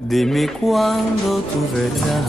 Dimmi quando tu verrai.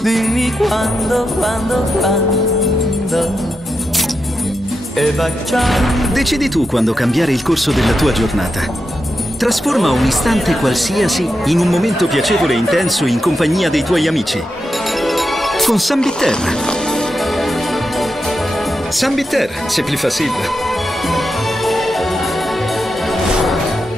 Dimmi quando, quando, quando. E baciamo. Decidi tu quando cambiare il corso della tua giornata. Trasforma un istante qualsiasi in un momento piacevole e intenso in compagnia dei tuoi amici. Con Sambiter. Sambiter, San Bitter, c'est plus facile.